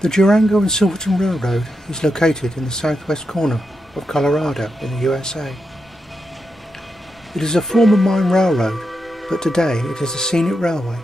The Durango and Silverton Railroad is located in the southwest corner of Colorado in the USA. It is a former mine railroad, but today it is a scenic railway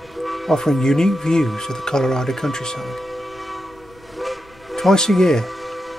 offering unique views of the Colorado countryside. Twice a year,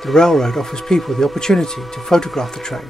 the railroad offers people the opportunity to photograph the train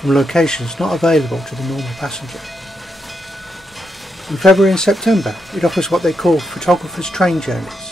from locations not available to the normal passenger. In February and September, it offers what they call photographers' train journeys.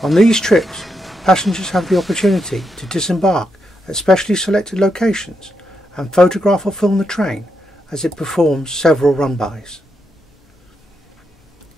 On these trips, passengers have the opportunity to disembark at specially selected locations and photograph or film the train as it performs several run-bys.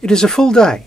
It is a full day,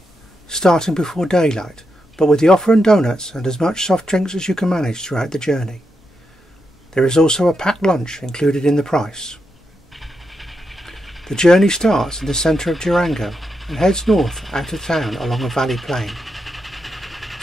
starting before daylight, but with the offer and donuts and as much soft drinks as you can manage throughout the journey. There is also a packed lunch included in the price. The journey starts in the centre of Durango and heads north out of town along a valley plain.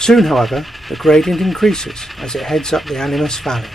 Soon, however, the gradient increases as it heads up the Animas Valley.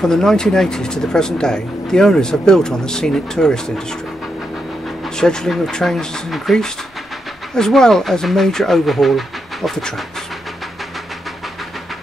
From the 1980s to the present day, the owners have built on the scenic tourist industry. Scheduling of trains has increased, as well as a major overhaul of the tracks.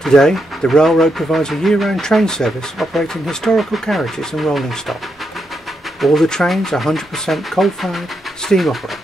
Today, the railroad provides a year-round train service operating historical carriages and rolling stock. All the trains are 100% coal-fired, steam operated.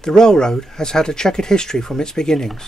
The railroad has had a checkered history from its beginnings.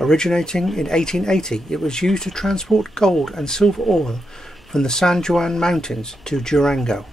Originating in 1880, it was used to transport gold and silver ore from the San Juan Mountains to Durango.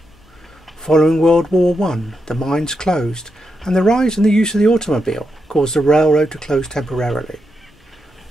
Following World War I, the mines closed, and the rise in the use of the automobile caused the railroad to close temporarily.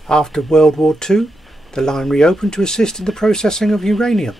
After World War II, the line reopened to assist in the processing of uranium.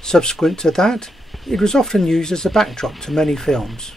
Subsequent to that, it was often used as a backdrop to many films.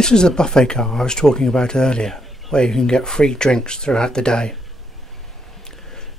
This is the buffet car I was talking about earlier, where you can get free drinks throughout the day.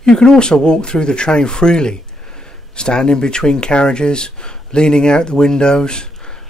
You can also walk through the train freely, standing between carriages, leaning out the windows,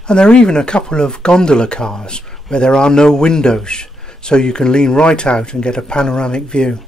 and there are even a couple of gondola cars where there are no windows, so you can lean right out and get a panoramic view.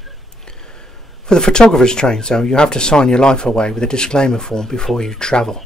For the photographer's trains, though, you have to sign your life away with a disclaimer form before you travel.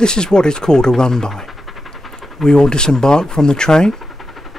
This is what is called a run-by. We all disembark from the train,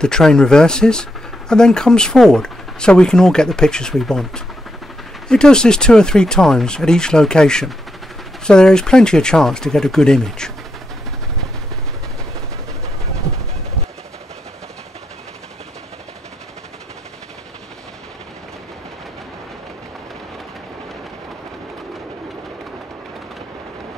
the train reverses, and then comes forward so we can all get the pictures we want. It does this two or three times at each location, so there is plenty of chance to get a good image.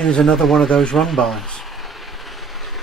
Here's another one of those run-bys.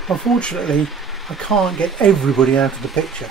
Unfortunately, I can't get everybody out of the picture.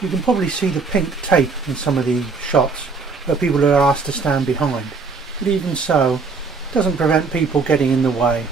You can probably see the pink tape in some of the shots where people are asked to stand behind. But even so, it doesn't prevent people getting in the way.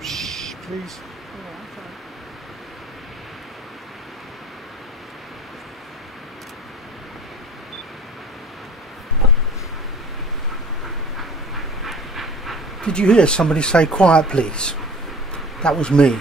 Shh, please. Did you hear somebody say quiet please? That was me.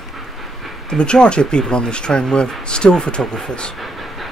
The majority of people on this train were still photographers,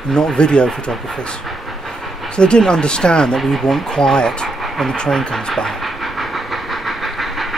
not video photographers. So they didn't understand that we want quiet when the train comes by.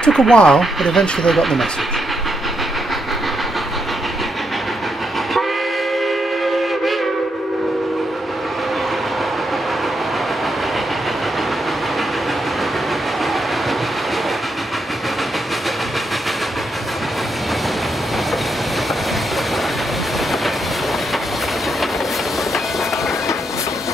It took a while, but eventually they got the message.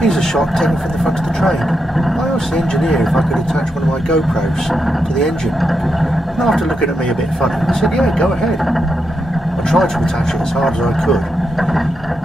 Here's a shot taken from the front of the train. I asked the engineer if I could attach one of my GoPros to the engine. And after looking at me a bit funny, he said, yeah, go ahead. I tried to attach it as hard as I could,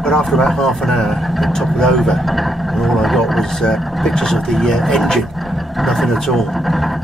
but after about half an hour, it toppled over, and all I got was uh, pictures of the uh, engine, nothing at all.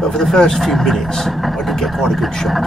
But for the first few minutes, I did get quite a good shot.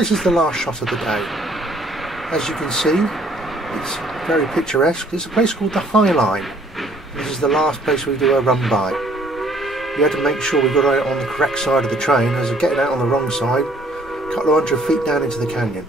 This is the last shot of the day. As you can see, it's very picturesque. It's a place called the High Line. This is the last place we do a run by. We had to make sure we got out on the correct side of the train as we're getting out on the wrong side, a couple of hundred feet down into the canyon.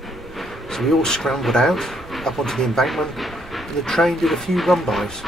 So we all scrambled out, up onto the embankment, and the train did a few run-bys,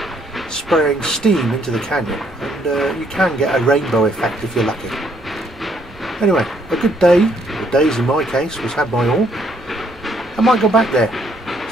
spraying steam into the canyon, and uh, you can get a rainbow effect if you're lucky. Anyway, a good day, days in my case, was had by all. I might go back there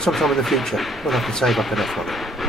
sometime in the future when I can save up enough money.